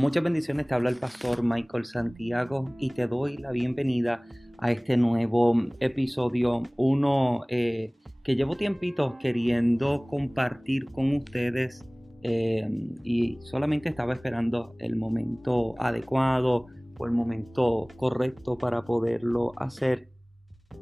Muchas bendiciones, te habla el pastor Michael Santiago y te doy la bienvenida a este nuevo episodio, uno eh, que llevo tiempito queriendo compartir con ustedes eh, y solamente estaba esperando el momento adecuado o el momento correcto para poderlo hacer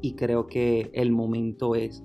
y creo que el momento es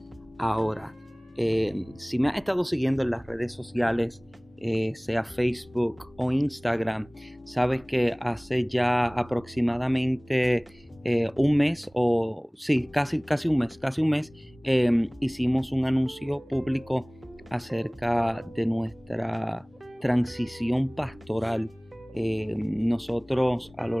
ahora. Eh, si me has estado siguiendo en las redes sociales, eh, sea Facebook o Instagram, sabes que hace ya aproximadamente eh, un mes o sí, casi, casi un mes, casi un mes, em, hicimos un anuncio público acerca de nuestra transición pastoral. Em, nosotros a lo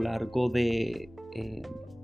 largo de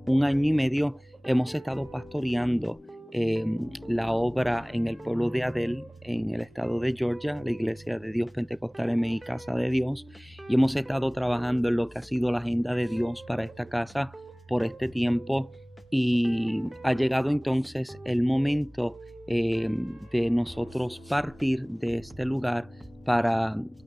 un año y medio hemos estado pastoreando Em, la obra en el pueblo de Adel, en el estado de Georgia, la Iglesia de Dios Pentecostal MI Casa de Dios, y hemos estado trabajando en lo que ha sido la agenda de Dios para esta casa por este tiempo y ha llegado entonces el momento em, de nosotros partir de este lugar para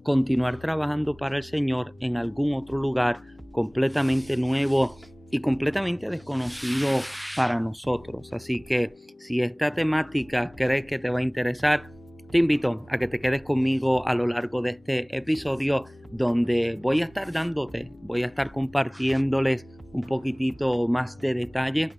continuar trabajando para el Señor en algún otro lugar completamente nuevo y completamente desconocido para nosotros. Así que si esta temática crees que te va a interesar, te invito a que te quedes conmigo a lo largo de este episodio donde voy a estar dándote, voy a estar compartiéndoles un poquitito más de detalle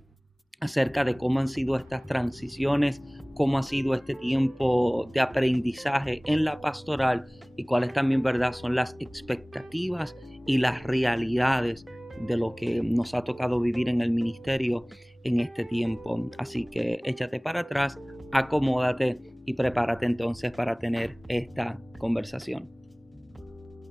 acerca de cómo han sido estas transiciones, cómo ha sido este tiempo de aprendizaje en la pastoral y cuáles también, ¿verdad?, son las expectativas y las realidades de lo que nos ha tocado vivir en el ministerio en este tiempo. Así que échate para atrás, acomódate y prepárate entonces para tener esta conversación.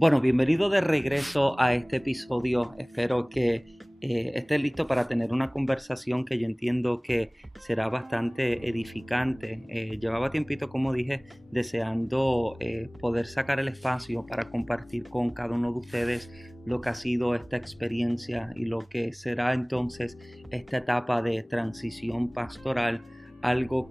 Bueno, bienvenido de regreso a este episodio. Espero que eh, esté listo para tener una conversación que yo entiendo que será bastante edificante. Eh, llevaba tiempito, como dije, deseando eh, poder sacar el espacio para compartir con cada uno de ustedes lo que ha sido esta experiencia y lo que será entonces esta etapa de transición pastoral, algo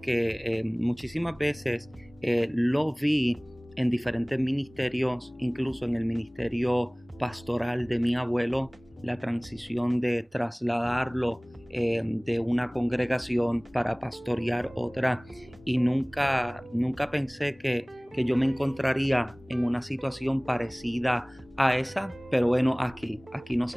que muchísimas veces lo vi en diferentes ministerios, incluso en el ministerio pastoral de mi abuelo, la transición de trasladarlo eh, de una congregación para pastorear otra. Y nunca, nunca pensé que, que, yo me encontraría en una situación parecida a esa, pero bueno, aquí, aquí nos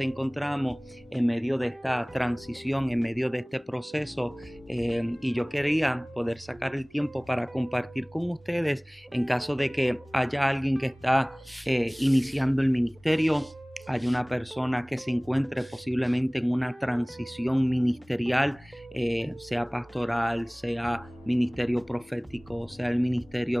encontramos en medio de esta transición, en medio de este proceso eh, y yo quería poder sacar el tiempo para compartir con ustedes en caso de que haya alguien que está eh, iniciando el ministerio hay una persona que se encuentre posiblemente en una transición ministerial, eh, sea pastoral, sea ministerio profético, sea el ministerio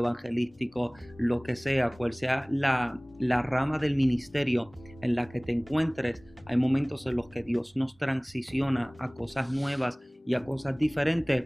evangelístico, lo que sea, cual sea la, la rama del ministerio en la que te encuentres, hay momentos en los que Dios nos transiciona a cosas nuevas y a cosas diferentes,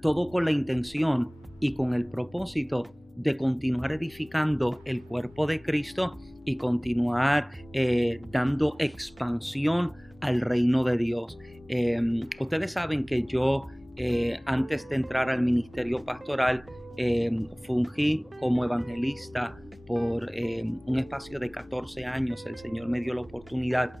todo con la intención y con el propósito de continuar edificando el cuerpo de Cristo y continuar eh, dando expansión al reino de Dios. Em, ustedes saben que yo eh, antes de entrar al ministerio pastoral em, fungí como evangelista por em, un espacio de 14 años. El Señor me dio la oportunidad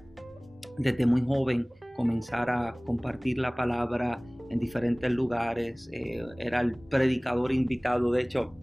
desde muy joven comenzar a compartir la palabra en diferentes lugares. Eh, era el predicador invitado. De hecho,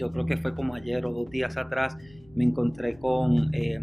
yo creo que fue como ayer o dos días atrás, me encontré con eh,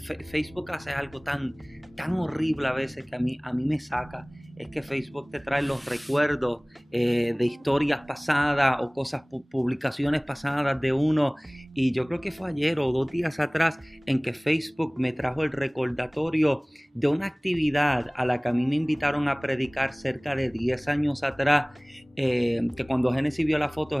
Facebook hace algo tan, tan horrible a veces que a mí, a mí me saca es que Facebook te trae los recuerdos eh, de historias pasadas o cosas, publicaciones pasadas de uno. Y yo creo que fue ayer o dos días atrás en que Facebook me trajo el recordatorio de una actividad a la que a mí me invitaron a predicar cerca de 10 años atrás. Eh, que cuando Genesis vio la foto,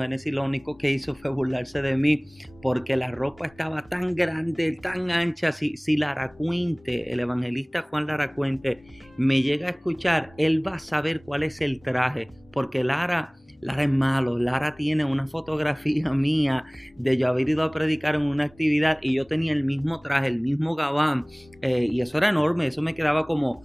Genesis lo único que hizo fue burlarse de mí porque la ropa estaba tan grande, tan ancha. Si, si Lara Cuente, el evangelista Juan Lara Cuente, me llega a escuchar, él va a saber cuál es el traje, porque Lara, Lara es malo, Lara tiene una fotografía mía de yo haber ido a predicar en una actividad y yo tenía el mismo traje, el mismo gabán, eh, y eso era enorme, eso me quedaba como,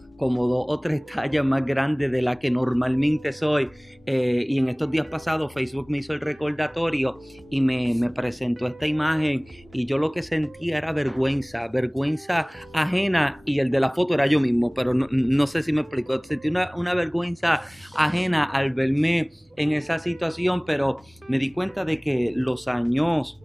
como dos o tres tallas más grande de la que normalmente soy. Eh, y en estos días pasados Facebook me hizo el recordatorio y me, presentó esta imagen y yo lo que sentía era vergüenza, vergüenza ajena y el de la foto era yo mismo, pero no, sé si me explico. Sentí una, una vergüenza ajena al verme en esa situación, pero me di cuenta de que los años,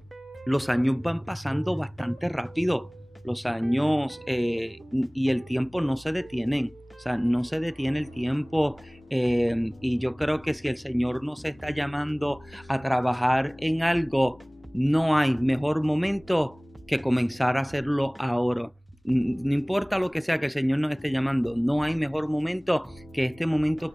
los años van pasando bastante rápido los años eh, y el tiempo no se detienen. O sea, no se detiene el tiempo eh, y yo creo que si el Señor nos está llamando a trabajar en algo, no hay mejor momento que comenzar a hacerlo ahora. No importa lo que sea que el Señor nos esté llamando, no hay mejor momento que este momento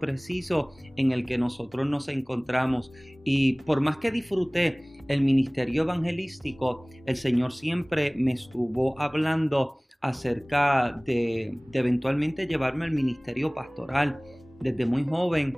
preciso en el que nosotros nos encontramos. Y por más que disfruté el ministerio evangelístico, el Señor siempre me estuvo hablando acerca de, eventualmente llevarme al ministerio pastoral. Desde muy joven,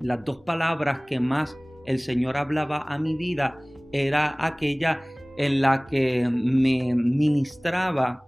las dos palabras que más el Señor hablaba a mi vida era aquella en la que me ministraba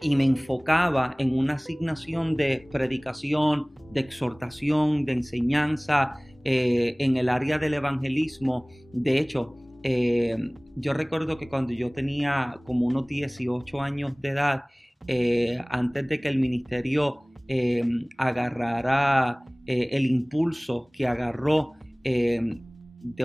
y me enfocaba en una asignación de predicación, de exhortación, de enseñanza eh, en el área del evangelismo. De hecho, eh, yo recuerdo que cuando yo tenía como unos 18 años de edad, eh, antes de que el ministerio eh, agarrara el impulso que agarró de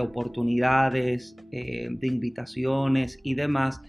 oportunidades, de invitaciones y demás,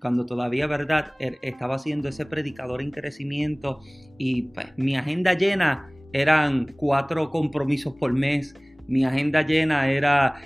cuando todavía, ¿verdad?, er, estaba siendo ese predicador en crecimiento y pues, mi agenda llena eran cuatro compromisos por mes, mi agenda llena era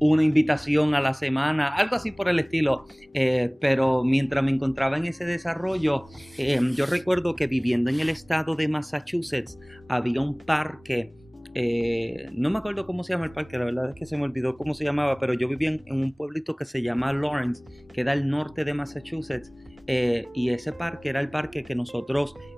una invitación a la semana, algo así por el estilo. Eh, pero mientras me encontraba en ese desarrollo, em, yo recuerdo que viviendo en el estado de Massachusetts había un parque. Eh, no me acuerdo cómo se llama el parque, la verdad es que se me olvidó cómo se llamaba, pero yo vivía en, un pueblito que se llama Lawrence, que da al norte de Massachusetts, eh, y ese parque era el parque que nosotros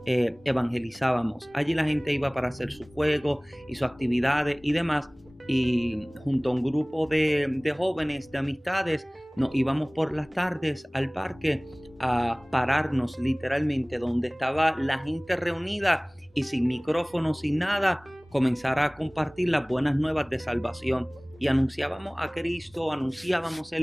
evangelizábamos. Allí la gente iba para hacer su juego y sus actividades y demás, y junto a un grupo de, jóvenes, de amistades, nos íbamos por las tardes al parque a pararnos literalmente donde estaba la gente reunida y sin micrófono, sin nada, comenzar a compartir las buenas nuevas de salvación. Y anunciábamos a Cristo, anunciábamos el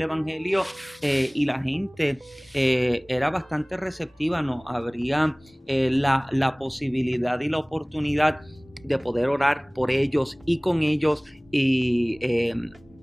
Evangelio eh, y la gente eh, era bastante receptiva, nos habría eh, la, la posibilidad y la oportunidad de poder orar por ellos y con ellos y eh,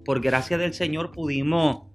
por gracia del Señor pudimos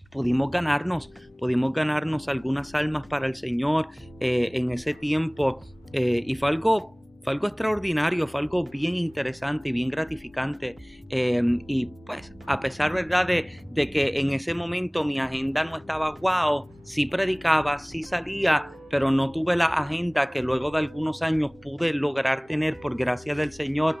pudimos ganarnos, pudimos ganarnos algunas almas para el Señor eh, en ese tiempo eh, y fue algo, extraordinario, fue algo bien interesante y bien gratificante y pues a pesar verdad de, de, que en ese momento mi agenda no estaba guau, sí predicaba, sí salía, pero no tuve la agenda que luego de algunos años pude lograr tener por gracia del Señor.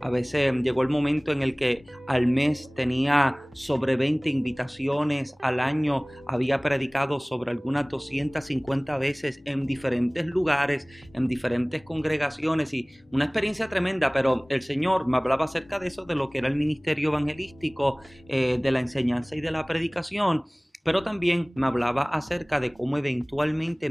A veces llegó el momento en el que al mes tenía sobre 20 invitaciones, al año había predicado sobre algunas 250 veces en diferentes lugares, en diferentes congregaciones y una experiencia tremenda, pero el Señor me hablaba acerca de eso, de lo que era el ministerio evangelístico, eh, de la enseñanza y de la predicación pero también me hablaba acerca de cómo eventualmente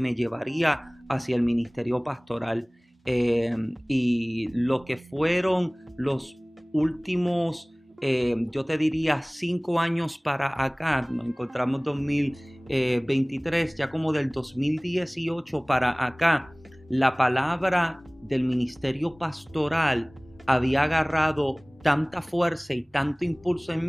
me llevaría hacia el ministerio pastoral eh, y lo que fueron los últimos, eh, yo te diría, cinco años para acá, nos encontramos 2023, ya como del 2018 para acá, la palabra del ministerio pastoral había agarrado tanta fuerza y tanto impulso en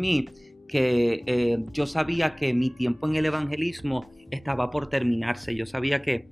mí que eh, yo sabía que mi tiempo en el evangelismo estaba por terminarse. Yo sabía que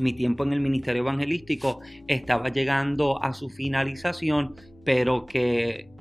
mi tiempo en el ministerio evangelístico estaba llegando a su finalización, pero que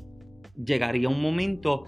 llegaría un momento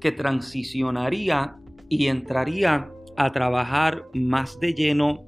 que transicionaría y entraría a trabajar más de lleno,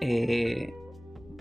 eh,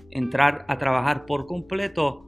entrar a trabajar por completo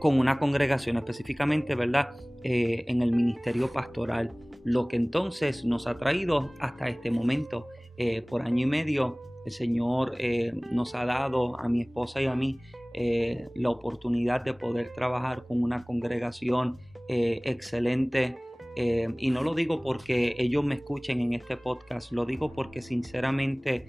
con una congregación, específicamente, ¿verdad? Eh, en el ministerio pastoral lo que entonces nos ha traído hasta este momento. Eh, por año y medio el Señor eh, nos ha dado a mi esposa y a mí eh, la oportunidad de poder trabajar con una congregación excelente. y no lo digo porque ellos me escuchen en este podcast, lo digo porque sinceramente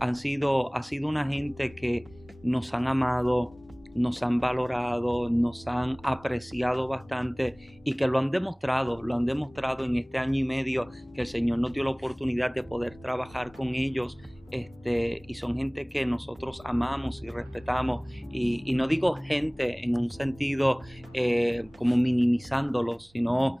han sido, ha sido una gente que nos han amado, nos han valorado, nos han apreciado bastante y que lo han demostrado, lo han demostrado en este año y medio que el Señor nos dio la oportunidad de poder trabajar con ellos este, y son gente que nosotros amamos y respetamos. Y, no digo gente en un sentido eh, como minimizándolos, sino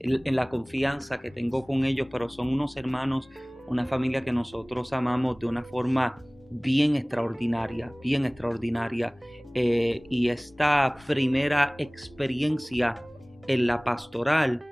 en, la confianza que tengo con ellos, pero son unos hermanos, una familia que nosotros amamos de una forma bien extraordinaria, bien extraordinaria. Eh, y esta primera experiencia en la pastoral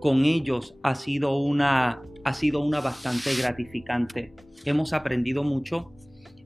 con ellos ha sido una, ha sido una bastante gratificante. Hemos aprendido mucho,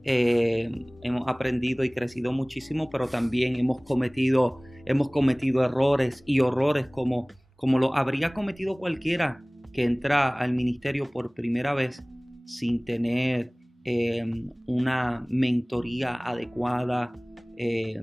eh, hemos aprendido y crecido muchísimo, pero también hemos cometido, hemos cometido errores y horrores como, como lo habría cometido cualquiera que entra al ministerio por primera vez sin tener eh, una mentoría adecuada, eh,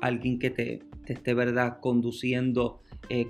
alguien que te, te, esté verdad conduciendo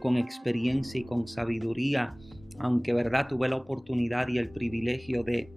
con experiencia y con sabiduría. Aunque verdad tuve la oportunidad y el privilegio de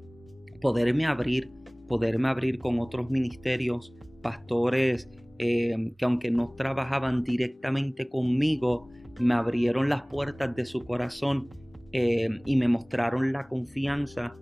poderme abrir, poderme abrir con otros ministerios, pastores eh, que aunque no trabajaban directamente conmigo, me abrieron las puertas de su corazón eh, y me mostraron la confianza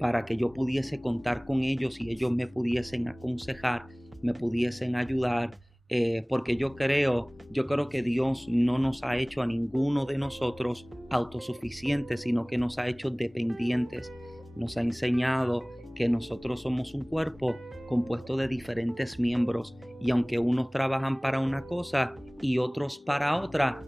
para que yo pudiese contar con ellos y ellos me pudiesen aconsejar, me pudiesen ayudar, eh, porque yo creo, yo creo que Dios no nos ha hecho a ninguno de nosotros autosuficientes, sino que nos ha hecho dependientes. Nos ha enseñado que nosotros somos un cuerpo compuesto de diferentes miembros y aunque unos trabajan para una cosa y otros para otra,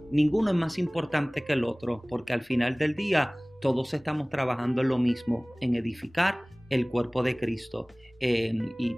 ninguno es más importante que el otro, porque al final del día todos estamos trabajando en lo mismo, en edificar el cuerpo de Cristo. Eh, y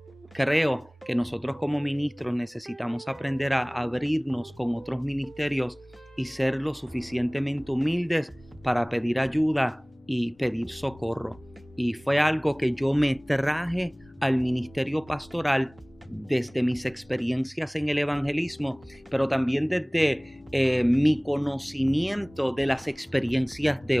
creo que nosotros como ministros necesitamos aprender a abrirnos con otros ministerios y ser lo suficientemente humildes para pedir ayuda y pedir socorro. Y fue algo que yo me traje al ministerio pastoral desde mis experiencias en el evangelismo, pero también desde eh, mi conocimiento de las experiencias de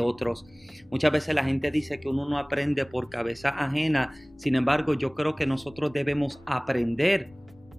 otros. Muchas veces la gente dice que uno no aprende por cabeza ajena, sin embargo yo creo que nosotros debemos aprender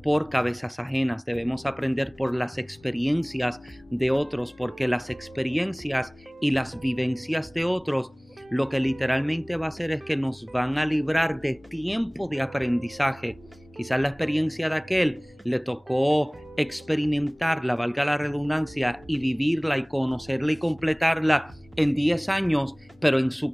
por cabezas ajenas, debemos aprender por las experiencias de otros, porque las experiencias y las vivencias de otros lo que literalmente va a hacer es que nos van a librar de tiempo de aprendizaje Quizás la experiencia de aquel le tocó experimentarla, valga la redundancia, y vivirla y conocerla y completarla en 10 años, pero en su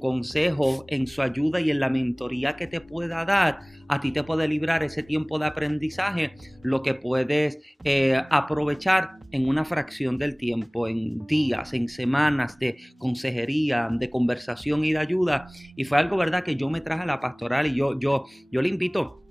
consejo, en su ayuda y en la mentoría que te pueda dar, a ti te puede librar ese tiempo de aprendizaje, lo que puedes eh, aprovechar en una fracción del tiempo, en días, en semanas de consejería, de conversación y de ayuda. Y fue algo, ¿verdad?, que yo me traje a la pastoral y yo, yo, yo le invito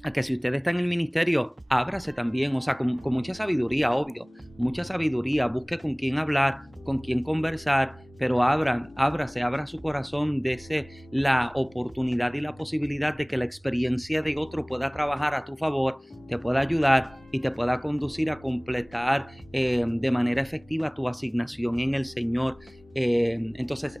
a que si usted está en el ministerio, ábrase también, o sea, con, mucha sabiduría, obvio, mucha sabiduría, busque con quién hablar, con quién conversar, pero abran, ábrase, abra su corazón, dese la oportunidad y la posibilidad de que la experiencia de otro pueda trabajar a tu favor, te pueda ayudar y te pueda conducir a completar eh, de manera efectiva tu asignación en el Señor. Eh, entonces,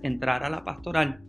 entrar a la pastoral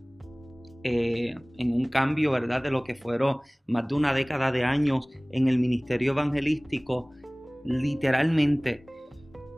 eh, en un cambio, ¿verdad? De lo que fueron más de una década de años en el ministerio evangelístico, literalmente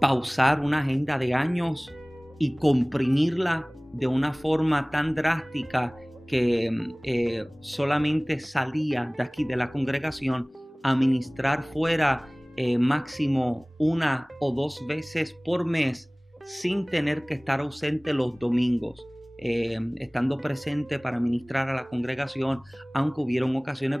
pausar una agenda de años y comprimirla de una forma tan drástica que eh, solamente salía de aquí de la congregación a ministrar fuera eh, máximo una o dos veces por mes sin tener que estar ausente los domingos. Eh, estando presente para ministrar a la congregación, aunque hubieron ocasiones,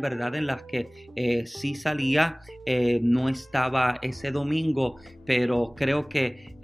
¿verdad?, en las que eh, sí salía, eh, no estaba ese domingo, pero creo que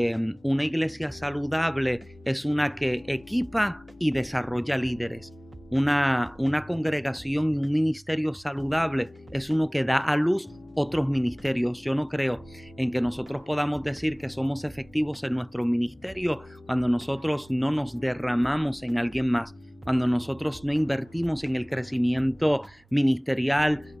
una iglesia saludable es una que equipa y desarrolla líderes. Una, una congregación y un ministerio saludable es uno que da a luz otros ministerios. Yo no creo en que nosotros podamos decir que somos efectivos en nuestro ministerio cuando nosotros no nos derramamos en alguien más cuando nosotros no invertimos en el crecimiento ministerial,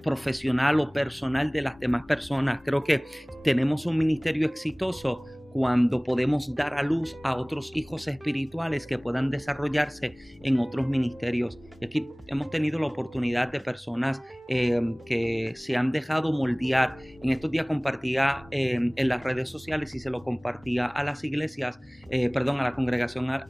profesional o personal de las demás personas. Creo que tenemos un ministerio exitoso cuando podemos dar a luz a otros hijos espirituales que puedan desarrollarse en otros ministerios. Y aquí hemos tenido la oportunidad de personas eh, que se han dejado moldear. En estos días compartía eh, en las redes sociales y se lo compartía a las iglesias, eh, perdón, a la congregación, a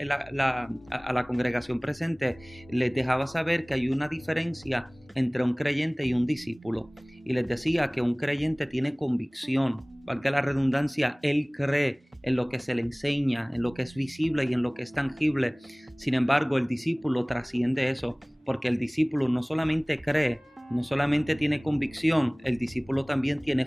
la, a la congregación presente, les dejaba saber que hay una diferencia entre un creyente y un discípulo. Y les decía que un creyente tiene convicción, valga la redundancia, él cree en lo que se le enseña, en lo que es visible y en lo que es tangible. Sin embargo, el discípulo trasciende eso, porque el discípulo no solamente cree, no solamente tiene convicción, el discípulo también tiene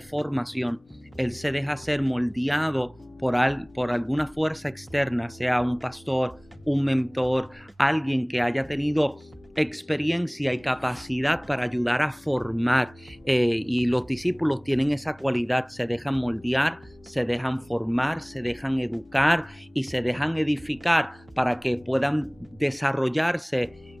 formación. Él se deja ser moldeado por, al, por alguna fuerza externa, sea un pastor, un mentor, alguien que haya tenido experiencia y capacidad para ayudar a formar. Eh, y los discípulos tienen esa cualidad, se dejan moldear, se dejan formar, se dejan educar y se dejan edificar para que puedan desarrollarse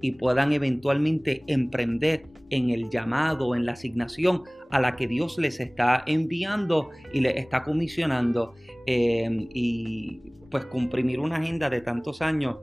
y puedan eventualmente emprender en el llamado, en la asignación a la que Dios les está enviando y les está comisionando. Eh, y pues comprimir una agenda de tantos años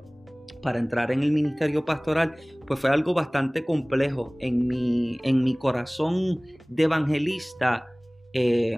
para entrar en el ministerio pastoral, pues fue algo bastante complejo. En mi, en mi corazón de evangelista, eh,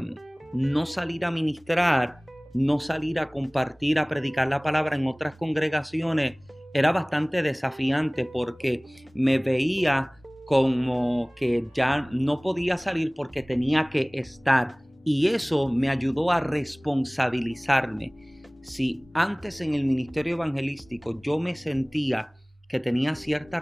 no salir a ministrar, no salir a compartir, a predicar la palabra en otras congregaciones, era bastante desafiante porque me veía como que ya no podía salir porque tenía que estar. Y eso me ayudó a responsabilizarme si antes en el ministerio evangelístico yo me sentía que tenía cierta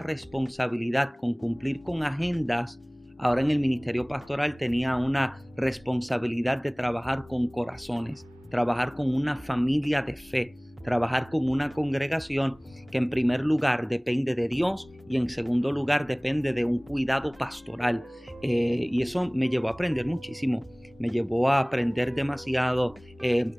responsabilidad con cumplir con agendas, ahora en el ministerio pastoral tenía una responsabilidad de trabajar con corazones, trabajar con una familia de fe, trabajar con una congregación que en primer lugar depende de Dios y en segundo lugar depende de un cuidado pastoral. Eh, y eso me llevó a aprender muchísimo me llevó a aprender demasiado. Eh,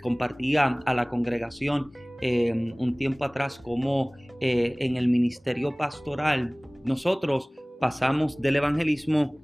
compartía a la congregación eh, un tiempo atrás como eh, en el ministerio pastoral nosotros pasamos del evangelismo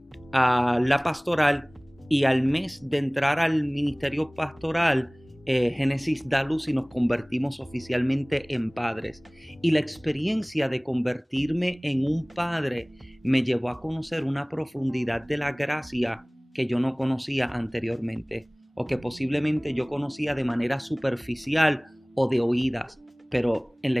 a la pastoral y al mes de entrar al ministerio pastoral Génesis da luz y nos convertimos oficialmente en padres. Y la experiencia de convertirme en un padre me llevó a conocer una profundidad de la gracia que yo no conocía anteriormente o que posiblemente yo conocía de manera superficial o de oídas, pero en la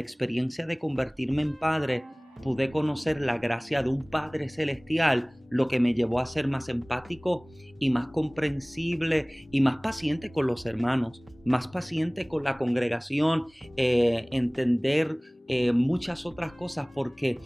experiencia de convertirme en padre pude conocer la gracia de un Padre Celestial, lo que me llevó a ser más empático y más comprensible y más paciente con los hermanos, más paciente con la congregación, eh, entender eh, muchas otras cosas porque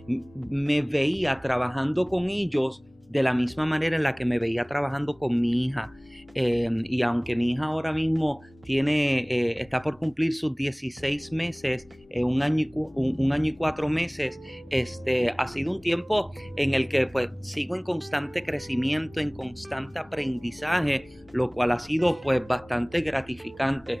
me veía trabajando con ellos de la misma manera en la que me veía trabajando con mi hija. Em, y aunque mi hija ahora mismo tiene, eh, está por cumplir sus 16 meses, eh, un, año y un, año y cuatro meses, este, ha sido un tiempo en el que pues sigo en constante crecimiento, en constante aprendizaje, lo cual ha sido pues bastante gratificante.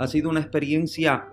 Ha sido una experiencia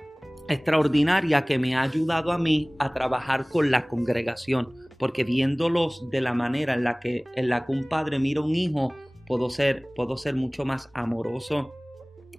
extraordinaria que me ha ayudado a mí a trabajar con la congregación porque viéndolos de la manera en la que, en la que un padre mira a un hijo, puedo ser, puedo ser mucho más amoroso,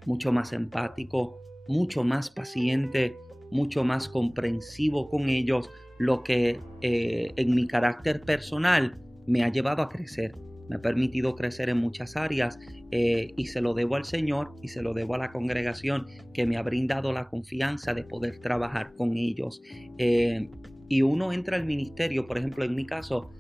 mucho más empático, mucho más paciente, mucho más comprensivo con ellos, lo que eh, en mi carácter personal me ha llevado a crecer, me ha permitido crecer en muchas áreas eh, y se lo debo al Señor y se lo debo a la congregación que me ha brindado la confianza de poder trabajar con ellos. Eh, y uno entra al ministerio, por ejemplo, en mi caso,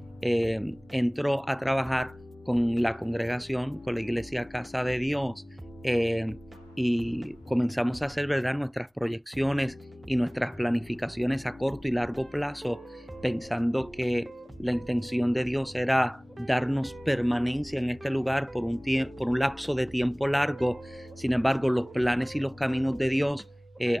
eh, entró a trabajar con la congregación, con la iglesia Casa de Dios, eh, y comenzamos a hacer verdad nuestras proyecciones y nuestras planificaciones a corto y largo plazo, pensando que la intención de Dios era darnos permanencia en este lugar por un, por un lapso de tiempo largo. Sin embargo, los planes y los caminos de Dios eh,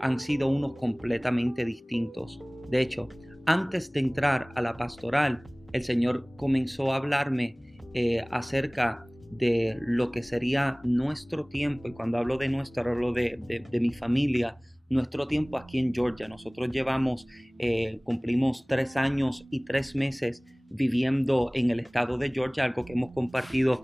han sido unos completamente distintos. De hecho, antes de entrar a la pastoral, el Señor comenzó a hablarme eh, acerca de lo que sería nuestro tiempo, y cuando hablo de nuestro, hablo de, mi familia, nuestro tiempo aquí en Georgia. Nosotros llevamos, eh, cumplimos tres años y tres meses viviendo en el estado de Georgia, algo que hemos compartido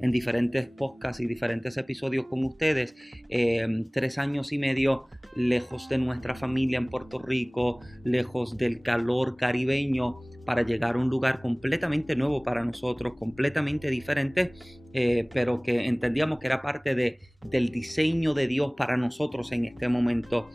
en diferentes podcasts y diferentes episodios con ustedes. Em, tres años y medio lejos de nuestra familia en Puerto Rico, lejos del calor caribeño, para llegar a un lugar completamente nuevo para nosotros, completamente diferente, eh, pero que entendíamos que era parte de, del diseño de Dios para nosotros en este momento.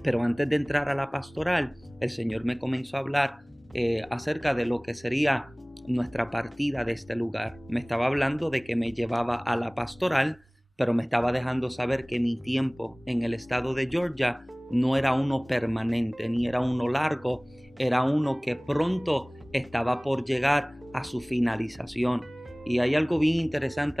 Pero antes de entrar a la pastoral, el Señor me comenzó a hablar eh, acerca de lo que sería nuestra partida de este lugar. Me estaba hablando de que me llevaba a la pastoral, pero me estaba dejando saber que mi tiempo en el estado de Georgia no era uno permanente, ni era uno largo, era uno que pronto estaba por llegar a su finalización. Y hay algo bien interesante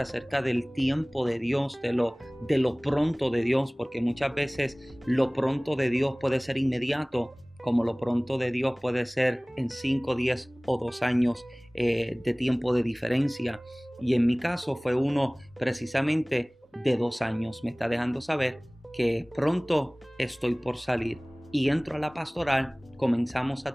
acerca del tiempo de Dios, de lo, de lo pronto de Dios, porque muchas veces lo pronto de Dios puede ser inmediato, como lo pronto de Dios puede ser en 5, 10 o 2 años eh, de tiempo de diferencia. Y en mi caso fue uno precisamente de dos años. Me está dejando saber que pronto estoy por salir y entro a la pastoral, comenzamos a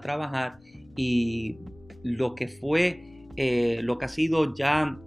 trabajar y lo que fue, eh, lo que ha sido ya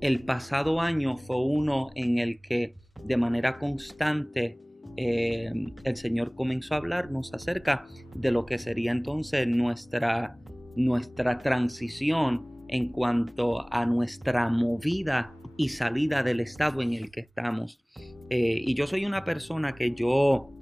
el pasado año fue uno en el que de manera constante eh, el Señor comenzó a hablarnos acerca de lo que sería entonces nuestra, nuestra transición en cuanto a nuestra movida y salida del estado en el que estamos. Eh, y yo soy una persona que yo,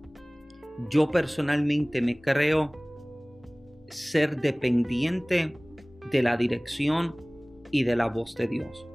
yo personalmente me creo ser dependiente de la dirección y de la voz de Dios.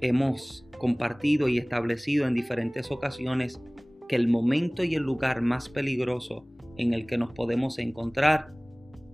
Hemos compartido y establecido en diferentes ocasiones que el momento y el lugar más peligroso en el que nos podemos encontrar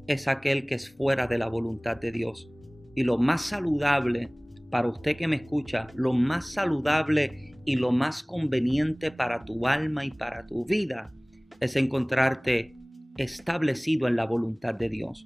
es aquel que es fuera de la voluntad de Dios. Y lo más saludable para usted que me escucha, lo más saludable y lo más conveniente para tu alma y para tu vida es encontrarte establecido en la voluntad de Dios.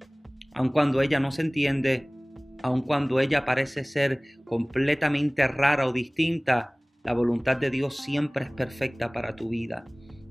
Aun cuando ella no se entiende, aun cuando ella parece ser completamente rara o distinta, la voluntad de Dios siempre es perfecta para tu vida.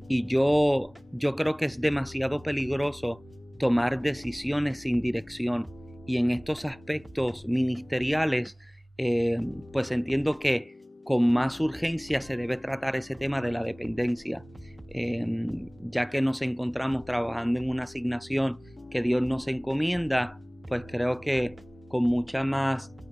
Y yo, yo creo que es demasiado peligroso tomar decisiones sin dirección. Y en estos aspectos ministeriales, eh, pues entiendo que con más urgencia se debe tratar ese tema de la dependencia. Em, ya que nos encontramos trabajando en una asignación que Dios nos encomienda, pues creo que con mucha más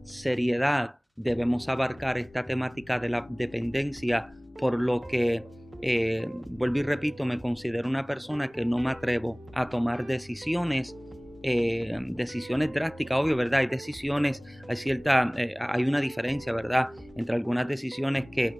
seriedad debemos abarcar esta temática de la dependencia, por lo que, eh, vuelvo y repito, me considero una persona que no me atrevo a tomar decisiones. Eh, decisiones drásticas, obvio, ¿verdad? Hay decisiones, hay cierta, eh, hay una diferencia, ¿verdad? Entre algunas decisiones que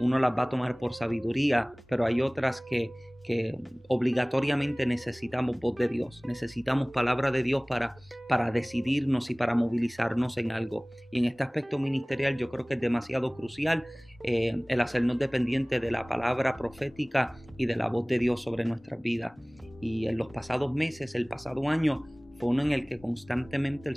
uno las va a tomar por sabiduría, pero hay otras que que obligatoriamente necesitamos voz de Dios, necesitamos palabra de Dios para, para decidirnos y para movilizarnos en algo. Y en este aspecto ministerial yo creo que es demasiado crucial eh, el hacernos dependientes de la palabra profética y de la voz de Dios sobre nuestras vidas. Y en los pasados meses, el pasado año, fue uno en el que constantemente el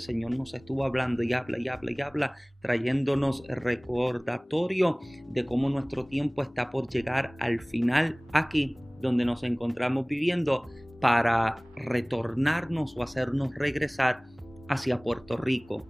Señor nos estuvo hablando y habla y habla y habla, trayéndonos recordatorio de cómo nuestro tiempo está por llegar al final aquí donde nos encontramos viviendo para retornarnos o hacernos regresar hacia Puerto Rico.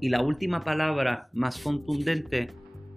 Y la última palabra más contundente,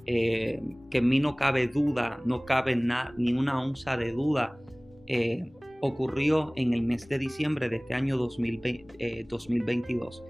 eh, que en mí no cabe duda, no cabe ni una onza de duda, eh, ocurrió en el mes de diciembre de este año 2022.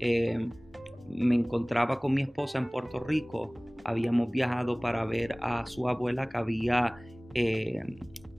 Eh, me encontraba con mi esposa en Puerto Rico, habíamos viajado para ver a su abuela que había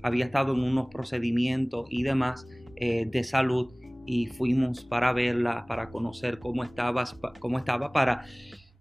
había estado en unos procedimientos y demás eh, de salud y fuimos para verla, para conocer cómo estaba, cómo estaba, para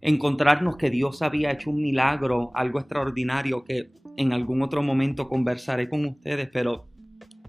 encontrarnos que Dios había hecho un milagro, algo extraordinario que en algún otro momento conversaré con ustedes, pero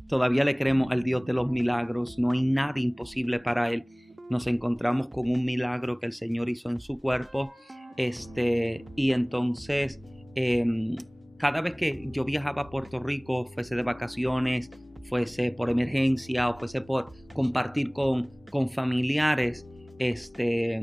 todavía le creemos al Dios de los milagros, no hay nada imposible para Él. Nos encontramos con un milagro que el Señor hizo en su cuerpo, este, y entonces em, cada vez que yo viajaba a Puerto Rico, fuese de vacaciones, fuese por emergencia o fuese por compartir con, con familiares, este,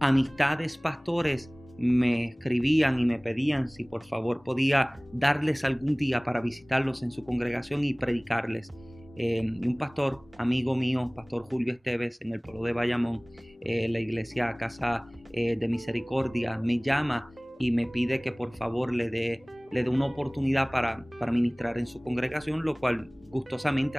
amistades pastores me escribían y me pedían si por favor podía darles algún día para visitarlos en su congregación y predicarles. Eh, un pastor, amigo mío, pastor Julio Esteves, en el pueblo de Bayamón, eh, la iglesia Casa de Misericordia, me llama y me pide que por favor le dé le dé una oportunidad para, para ministrar en su congregación, lo cual gustosamente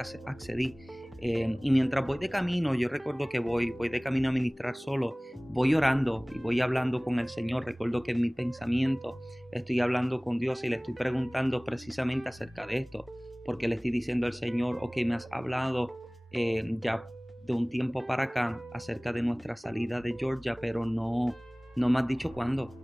accedí. Eh, y mientras voy de camino, yo recuerdo que voy, voy de camino a ministrar solo, voy orando y voy hablando con el Señor. Recuerdo que en mi pensamiento estoy hablando con Dios y le estoy preguntando precisamente acerca de esto, porque le estoy diciendo al Señor, ok, me has hablado eh, ya de un tiempo para acá acerca de nuestra salida de Georgia, pero no, no me has dicho cuándo,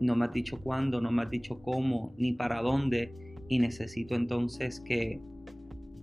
no me has dicho cuándo, no me has dicho cómo, ni para dónde, y necesito entonces que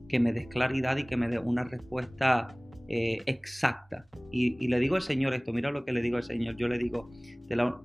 que me des claridad y que me dé una respuesta eh, exacta. Y, le digo al Señor esto, mira lo que le digo al Señor, yo le digo,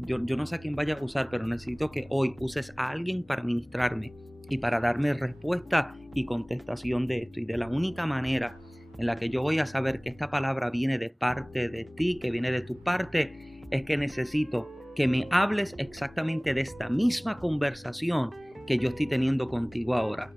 yo, yo no sé a quién vaya a usar, pero necesito que hoy uses a alguien para ministrarme y para darme respuesta y contestación de esto. Y de la única manera en la que yo voy a saber que esta palabra viene de parte de ti, que viene de tu parte, es que necesito que me hables exactamente de esta misma conversación que yo estoy teniendo contigo ahora.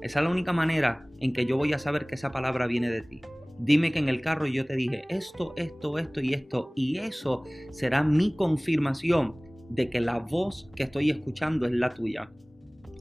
Esa es la única manera en que yo voy a saber que esa palabra viene de ti. Dime que en el carro yo te dije esto, esto, esto y esto. Y eso será mi confirmación de que la voz que estoy escuchando es la tuya.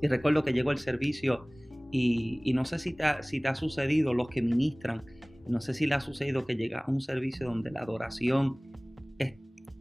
Y recuerdo que llegó el servicio y, no sé si te, ha, sucedido los que ministran, no sé si le ha sucedido que llega a un servicio donde la adoración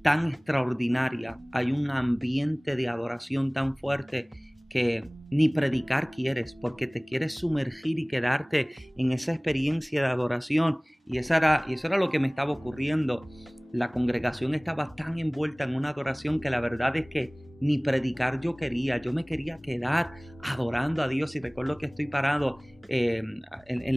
tan extraordinaria, hay un ambiente de adoración tan fuerte que ni predicar quieres, porque te quieres sumergir y quedarte en esa experiencia de adoración. Y, esa era, y eso era lo que me estaba ocurriendo. La congregación estaba tan envuelta en una adoración que la verdad es que ni predicar yo quería, yo me quería quedar adorando a Dios y recuerdo que estoy parado eh, en,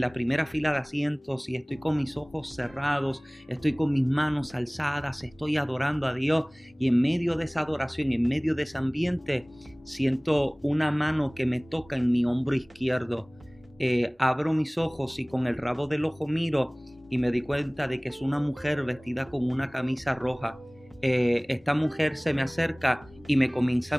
la primera fila de asientos y estoy con mis ojos cerrados, estoy con mis manos alzadas, estoy adorando a Dios y en medio de esa adoración, en medio de ese ambiente, siento una mano que me toca en mi hombro izquierdo. Eh, abro mis ojos y con el rabo del ojo miro y me di cuenta de que es una mujer vestida con una camisa roja. Eh, esta mujer se me acerca y me comienza a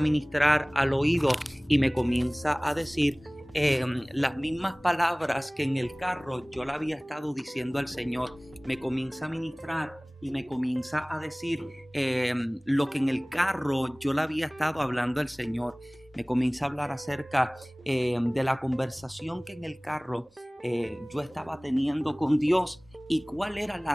ministrar al oído y me comienza a decir em, las mismas palabras que en el carro yo le había estado diciendo al Señor. Me comienza a ministrar y me comienza a decir em, lo que en el carro yo le había estado hablando al Señor. Me comienza a hablar acerca em, de la conversación que en el carro eh, yo estaba teniendo con Dios y cuál era la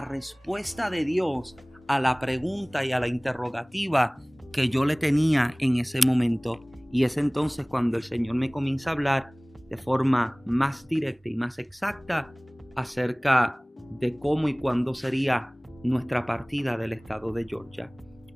respuesta de Dios a la pregunta y a la interrogativa que yo le tenía en ese momento. Y es entonces cuando el Señor me comienza a hablar de forma más directa y más exacta acerca de cómo y cuándo sería nuestra partida del estado de Georgia.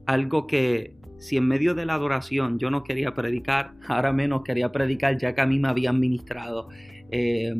Algo que si en medio de la adoración yo no quería predicar, ahora menos quería predicar ya que a mí me habían ministrado. Eh,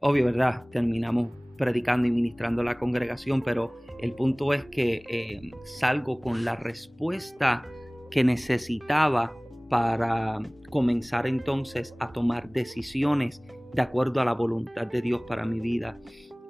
obvio, ¿verdad? Terminamos predicando y ministrando la congregación, pero el punto es que eh, salgo con la respuesta que necesitaba para comenzar entonces a tomar decisiones de acuerdo a la voluntad de Dios para mi vida.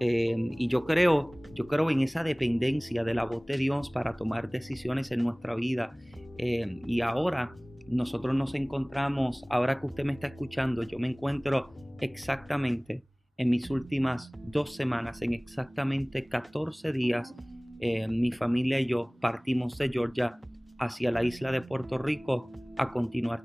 Eh, y yo creo, yo creo en esa dependencia de la voz de Dios para tomar decisiones en nuestra vida. Eh, y ahora nosotros nos encontramos, ahora que usted me está escuchando, yo me encuentro exactamente en mis últimas dos semanas, en exactamente 14 días, eh, mi familia y yo partimos de Georgia hacia la isla de Puerto Rico a continuar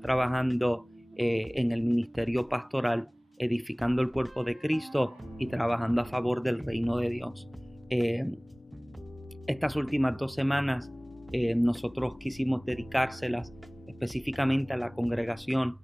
trabajando eh, en el ministerio pastoral, edificando el cuerpo de Cristo y trabajando a favor del reino de Dios. Eh, estas últimas dos semanas nosotros quisimos dedicárselas específicamente a la congregación,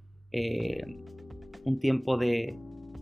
un tiempo de,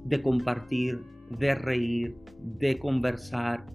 de compartir, de reír, de conversar,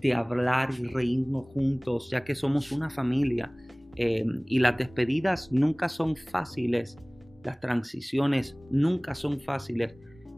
de hablar y reírnos juntos, ya que somos una familia. Eh, y las despedidas nunca son fáciles, las transiciones nunca son fáciles,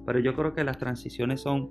pero yo creo que las transiciones son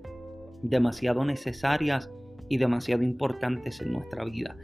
demasiado necesarias y demasiado importantes en nuestra vida.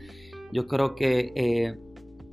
Yo creo que eh,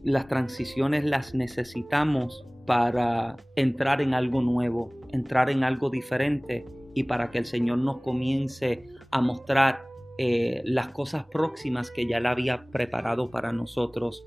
las transiciones las necesitamos para entrar en algo nuevo, entrar en algo diferente y para que el Señor nos comience a mostrar eh, las cosas próximas que ya Él había preparado para nosotros.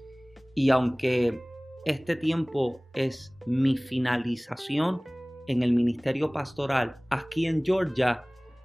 Y aunque este tiempo es mi finalización en el ministerio pastoral aquí en Georgia,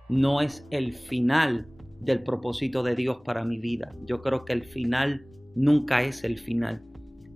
no es el final del propósito de Dios para mi vida. Yo creo que el final nunca es el final.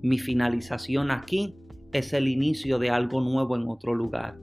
Mi finalización aquí es el inicio de algo nuevo en otro lugar.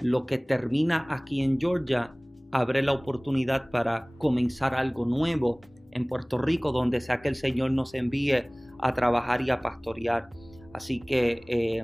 Lo que termina aquí en Georgia abre la oportunidad para comenzar algo nuevo en Puerto Rico, donde sea que el Señor nos envíe a trabajar y a pastorear. Así que eh,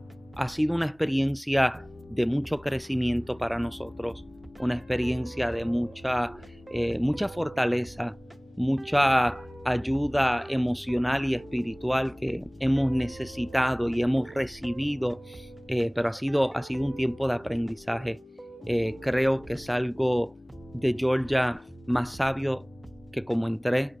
ha sido una experiencia de mucho crecimiento para nosotros, una experiencia de mucha, eh, mucha fortaleza, mucha ayuda emocional y espiritual que hemos necesitado y hemos recibido, eh, pero ha sido, ha sido un tiempo de aprendizaje. Eh, creo que es algo de Georgia más sabio que como entré,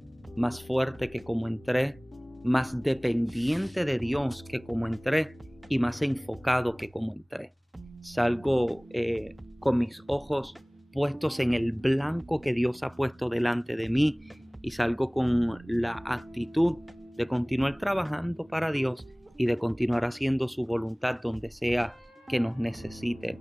más fuerte que como entré, más dependiente de Dios que como entré y más enfocado que como entré. Salgo eh, con mis ojos puestos en el blanco que Dios ha puesto delante de mí y salgo con la actitud de continuar trabajando para Dios y de continuar haciendo su voluntad donde sea que nos necesite.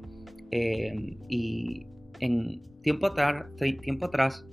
Eh, y en tiempo atrás, tiempo atrás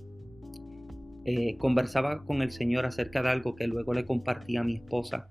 eh, conversaba con el Señor acerca de algo que luego le compartí a mi esposa.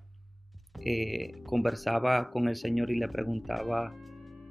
Eh, conversaba con el Señor y le preguntaba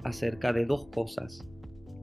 acerca de dos cosas.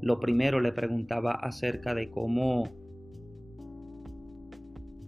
Lo primero le preguntaba acerca de cómo,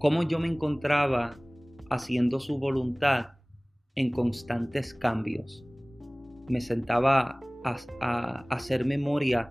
cómo yo me encontraba haciendo su voluntad en constantes cambios. Me sentaba a, hacer memoria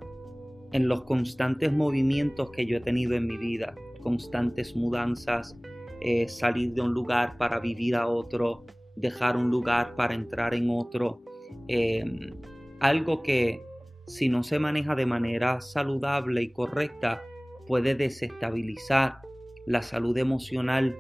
en los constantes movimientos que yo he tenido en mi vida, constantes mudanzas, eh, salir de un lugar para vivir a otro, dejar un lugar para entrar en otro. Em, algo que si no se maneja de manera saludable y correcta puede desestabilizar la salud emocional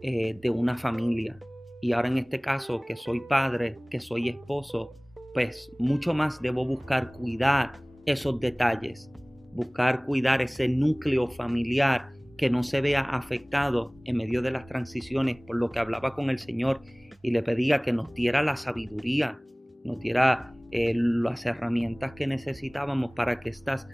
eh, de una familia. Y ahora en este caso, que soy padre, que soy esposo, pues mucho más debo buscar cuidar esos detalles, buscar cuidar ese núcleo familiar que no se vea afectado en medio de las transiciones, por lo que hablaba con el Señor y le pedía que nos diera la sabiduría, nos diera eh, las herramientas que necesitábamos para que estas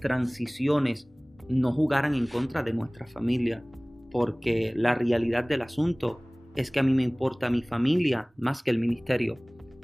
transiciones no jugaran en contra de nuestra familia, porque la realidad del asunto es que a mí me importa mi familia más que el ministerio.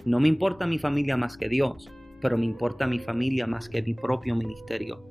No me importa mi familia más que Dios, pero me importa mi familia más que mi propio ministerio.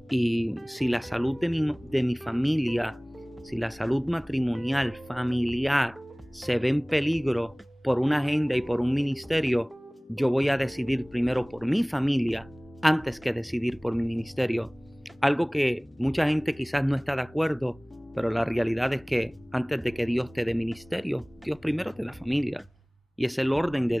Y si la salud de mi, de mi familia, si la salud matrimonial, familiar, se ve en peligro por una agenda y por un ministerio, yo voy a decidir primero por mi familia antes que decidir por mi ministerio. Algo que mucha gente quizás no está de acuerdo, pero la realidad es que antes de que Dios te dé ministerio, Dios primero te da familia. Y es el orden de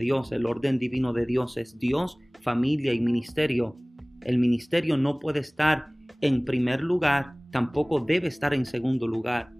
Dios, el orden divino de Dios, es Dios, familia y ministerio. El ministerio no puede estar en primer lugar, tampoco debe estar en segundo lugar.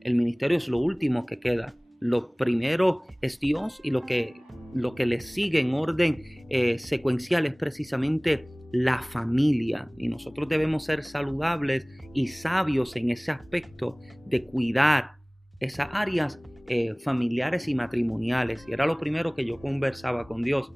El ministerio es lo último que queda. Lo primero es Dios y lo que, lo que le sigue en orden eh, secuencial es precisamente la familia. Y nosotros debemos ser saludables y sabios en ese aspecto de cuidar esas áreas eh, familiares y matrimoniales. Y era lo primero que yo conversaba con Dios.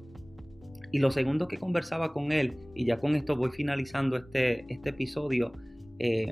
Y lo segundo que conversaba con Él, y ya con esto voy finalizando este, este episodio, eh,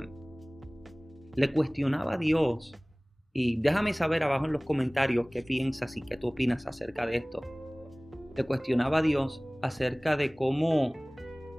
le cuestionaba a Dios. Y déjame saber abajo en los comentarios qué piensas y qué tú opinas acerca de esto. Le cuestionaba a Dios acerca de cómo,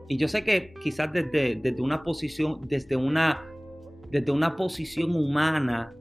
y yo sé que quizás desde, desde una posición, desde una, desde una posición humana,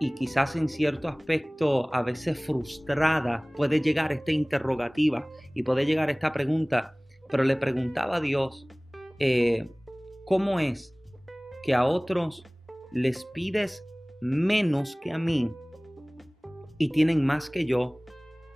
y quizás en cierto aspecto a veces frustrada puede llegar esta interrogativa y puede llegar esta pregunta, pero le preguntaba a Dios, eh, ¿cómo es que a otros les pides menos que a mí y tienen más que yo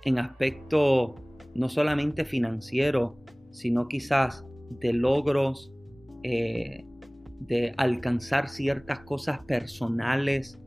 en aspecto no solamente financiero, sino quizás de logros, eh, de alcanzar ciertas cosas personales,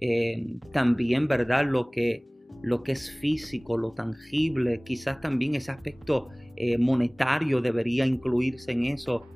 eh, también, ¿verdad? Lo que, lo que es físico, lo tangible, quizás también ese aspecto eh, monetario debería incluirse en eso.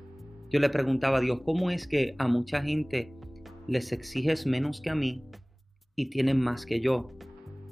Yo le preguntaba a Dios, ¿cómo es que a mucha gente les exiges menos que a mí y tienen más que yo?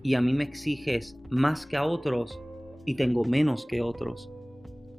Y a mí me exiges más que a otros y tengo menos que otros.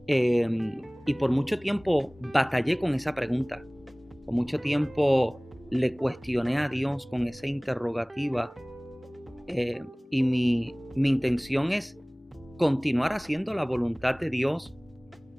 Em, y por mucho tiempo batallé con esa pregunta Por mucho tiempo le cuestioné a Dios con esa interrogativa eh, y mi, intención es continuar haciendo la voluntad de Dios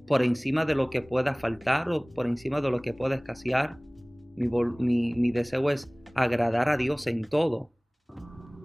por encima de lo que pueda faltar o por encima de lo que pueda escasear. Mi, mi deseo es agradar a Dios en todo.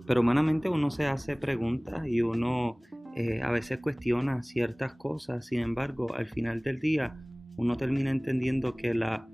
Pero humanamente uno se hace preguntas y uno eh, a veces cuestiona ciertas cosas, sin embargo, al final del día uno termina entendiendo que la,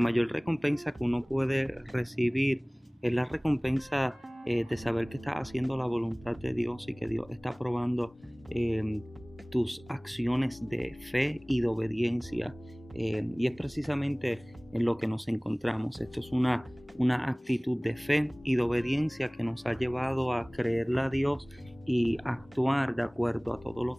mayor recompensa que uno puede recibir es la recompensa eh, de saber que estás haciendo la voluntad de Dios y que Dios está probando em, tus acciones de fe y de obediencia. Em, y es precisamente en lo que nos encontramos. Esto es una, una actitud de fe y de obediencia que nos ha llevado a creerle a Dios y actuar de acuerdo a todo lo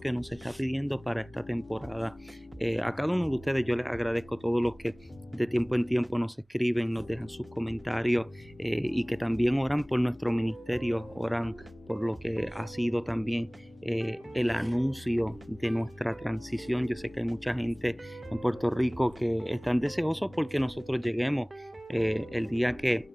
que nos está pidiendo para esta temporada. Eh, a cada uno de ustedes yo les agradezco a todos los que de tiempo en tiempo nos escriben, nos dejan sus comentarios eh, y que también oran por nuestro ministerio, oran por lo que ha sido también eh, el anuncio de nuestra transición. Yo sé que hay mucha gente en Puerto Rico que están deseosos porque nosotros lleguemos el día que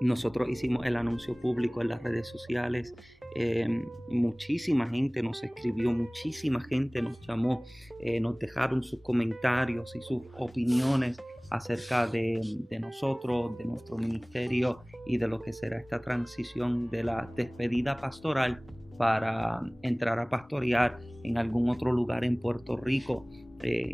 nosotros hicimos el anuncio público en las redes sociales Em, muchísima gente nos escribió, muchísima gente nos llamó, eh, nos dejaron sus comentarios y sus opiniones acerca de, nosotros, de nuestro ministerio y de lo que será esta transición de la despedida pastoral para entrar a pastorear en algún otro lugar en Puerto Rico. Eh,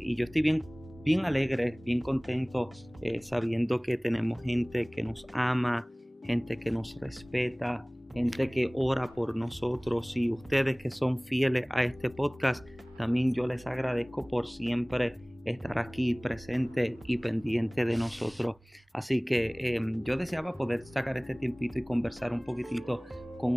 y yo estoy bien, bien alegre, bien contento eh, sabiendo que tenemos gente que nos ama, gente que nos respeta, gente que ora por nosotros. Y ustedes que son fieles a este podcast, también yo les agradezco por siempre estar aquí presente y pendiente de nosotros. Así que em, yo deseaba poder sacar este tiempito y conversar un poquitito con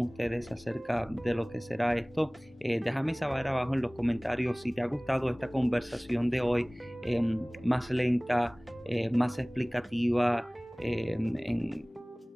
ustedes acerca de lo que será esto. Eh, déjame saber abajo en los comentarios si te ha gustado esta conversación de hoy, em, más lenta, eh, más explicativa. Em, en,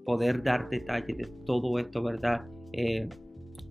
poder dar detalles de todo esto, ¿verdad? Eh,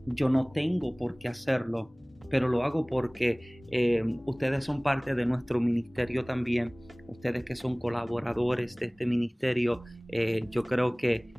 yo no tengo por qué hacerlo, pero lo hago porque eh, ustedes son parte de nuestro ministerio también, ustedes que son colaboradores de este ministerio, eh, yo creo que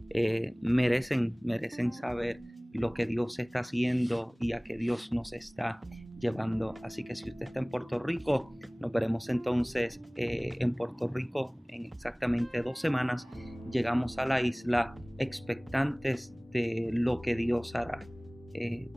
merecen, merecen saber lo que Dios está haciendo y a que Dios nos está llevando. Así que si usted está en Puerto Rico, nos veremos entonces eh, en Puerto Rico en exactamente dos semanas. Llegamos a la isla expectantes de lo que Dios hará, eh,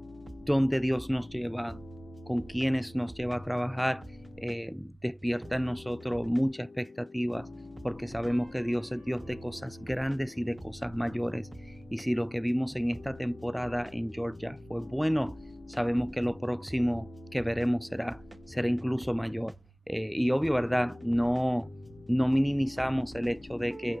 dónde Dios nos lleva, con quienes nos lleva a trabajar. Eh, despierta en nosotros muchas expectativas porque sabemos que Dios es Dios de cosas grandes y de cosas mayores. Y si lo que vimos en esta temporada en Georgia fue bueno, sabemos que lo próximo que veremos será, será incluso mayor. Eh, y obvio, ¿verdad? No, no minimizamos el hecho de que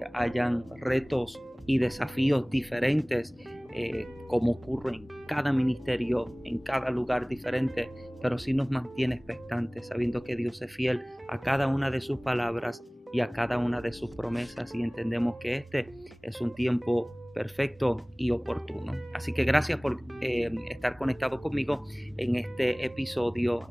hayan retos y desafíos diferentes eh, como ocurre en cada ministerio, en cada lugar diferente, pero sí nos mantiene expectantes, sabiendo que Dios es fiel a cada una de sus palabras y a cada una de sus promesas y entendemos que este es un tiempo perfecto y oportuno. Así que gracias por eh, estar conectado conmigo en este episodio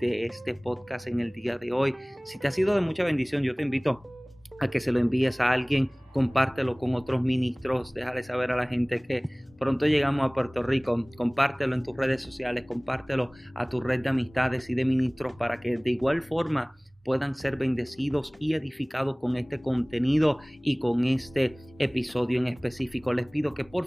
de este podcast en el día de hoy. Si te ha sido de mucha bendición, yo te invito a que se lo envíes a alguien, compártelo con otros ministros, déjale saber a la gente que pronto llegamos a Puerto Rico, compártelo en tus redes sociales, compártelo a tu red de amistades y de ministros para que de igual forma puedan ser bendecidos y edificados con este contenido y con este episodio en específico. Les pido que por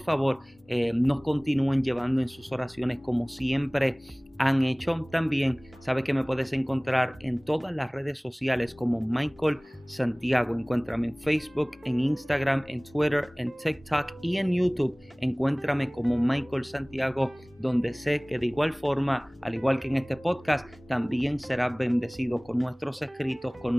favor eh, nos continúen llevando en sus oraciones como siempre han hecho. También sabes que me puedes encontrar en todas las redes sociales como Michael Santiago. Encuéntrame en Facebook, en Instagram, en Twitter, en TikTok y en YouTube. Encuéntrame como Michael Santiago, donde sé que de igual forma, al igual que en este podcast, también serás bendecido con nuestros escritos, con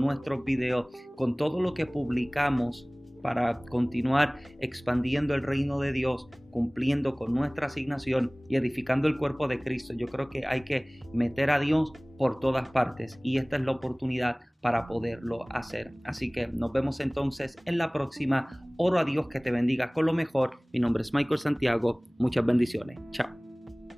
nuestros videos, con todo lo que publicamos para continuar expandiendo el reino de Dios, cumpliendo con nuestra asignación y edificando el cuerpo de Cristo. Yo creo que hay que meter a Dios por todas partes y esta es la oportunidad para poderlo hacer. Así que nos vemos entonces en la próxima. Oro a Dios que te bendiga con lo mejor. Mi nombre es Michael Santiago. Muchas bendiciones. Chao.